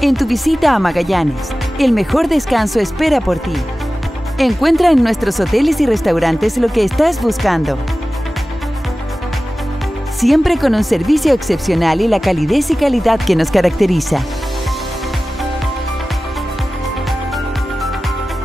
En tu visita a Magallanes, el mejor descanso espera por ti. Encuentra en nuestros hoteles y restaurantes lo que estás buscando. Siempre con un servicio excepcional y la calidez y calidad que nos caracteriza.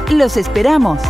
Los esperamos.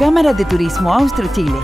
Cámara de Turismo Austro Chile.